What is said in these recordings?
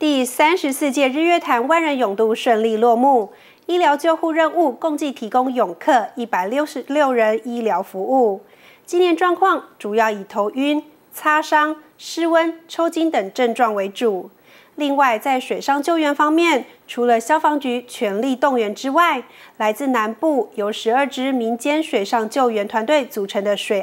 第三十四届日月潭万人泳渡顺利落幕，医疗救护任务共计提供泳客一百六十六人医疗服务。今年状况主要以头晕、擦伤、失温、抽筋等症状为主。另外，在水上救援方面，除了消防局全力动员之外，来自南部由十二支民间水上救援团队组成的水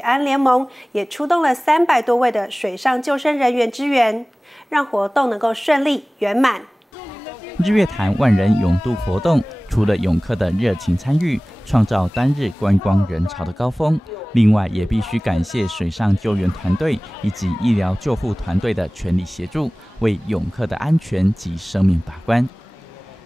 安联盟，也出动了三百多位的水上救生人员支援。让活动能够顺利圆满。日月潭万人泳渡活动，除了泳客的热情参与，创造单日观光人潮的高峰，另外也必须感谢水上救援团队以及医疗救护团队的全力协助，为泳客的安全及生命把关。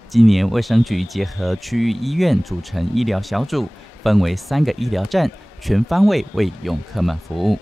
今年卫生局结合区域医院组成医疗小组，分为三个医疗站，全方位为泳客们服务。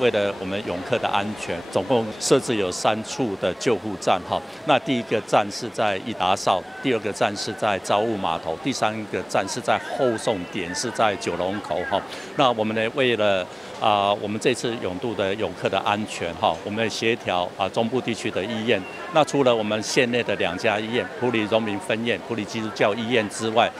为了我们泳客的安全，总共设置有三处的救护站哈。那第一个站是在义达哨，第二个站是在招务码头，第三个站是在后送点，是在九龙口哈。那我们呢，为了啊，我们这次永渡的泳客的安全哈，我们协调啊中部地区的医院。那除了我们县内的两家医院，普里荣民分院、普里基督教医院之外，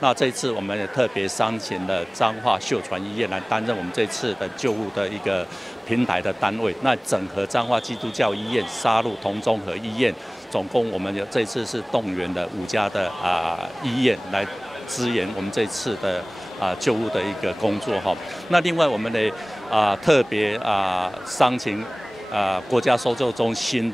那这次我们也特别商请了彰化秀传医院来担任我们这次的救护的一个。平台的单位，那整合彰化基督教医院、沙鹿同综合医院，总共我们有这次是动员的五家的啊医院来支援我们这次的啊救护的一个工作哈。那另外我们的啊特别啊伤情啊国家搜救中心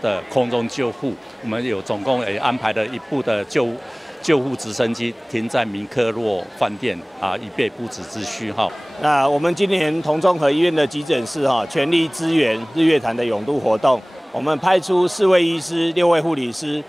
的空中救护，我们有总共也安排了一部的救护。救护直升机停在明克洛饭店啊，以备不时之需哈。那我们今年同中和医院的急诊室哈，全力支援日月潭的永渡活动。我们派出四位医师、六位护理师，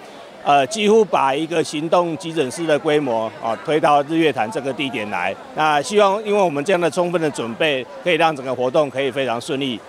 呃，几乎把一个行动急诊室的规模啊推到日月潭这个地点来。那希望，因为我们这样的充分的准备，可以让整个活动可以非常顺利。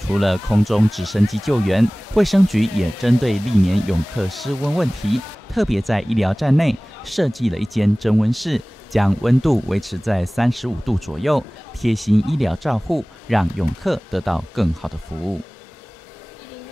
除了空中直升机救援，卫生局也针对历年泳客失温问题。特别在医疗站内设计了一间增温室，将温度维持在三十五度左右，贴心医疗照护，让泳客得到更好的服务。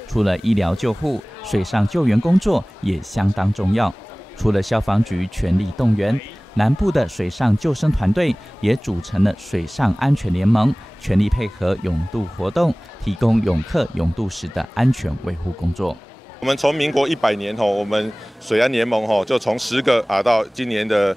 除了医疗救护，水上救援工作也相当重要。除了消防局全力动员，南部的水上救生团队也组成了水上安全联盟，全力配合泳渡活动，提供泳客泳渡时的安全维护工作。我们从民国一百年吼，我们水安联盟吼就从十个啊到今年的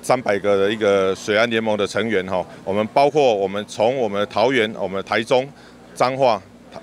三百个的一个水安联盟的成员吼，我们包括我们从我们桃园、我们台中、彰化、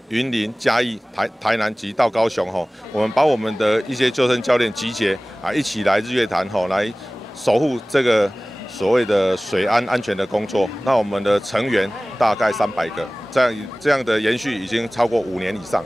云林、嘉义、台台南及到高雄吼，我们把我们的一些救生教练集结啊，一起来日月潭吼来守护这个所谓的水安安全的工作。那我们的成员大概三百个，这样这样的延续已经超过五年以上。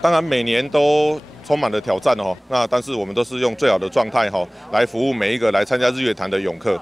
当然，每年都充满了挑战哦。那但是我们都是用最好的状态哈，来服务每一个来参加日月潭的泳客。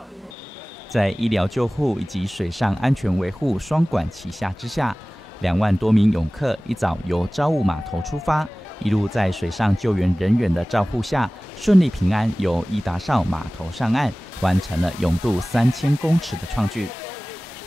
在医疗救护以及水上安全维护双管齐下之下，两万多名泳客一早由朝雾码头出发，一路在水上救援人员的照护下，顺利平安由伊达少码头上岸，完成了泳渡三千公尺的创举。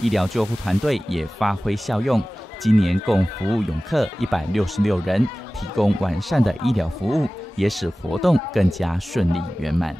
医疗救护团队也发挥效用。今年共服务泳客一百六十六人，提供完善的医疗服务，也使活动更加顺利圆满。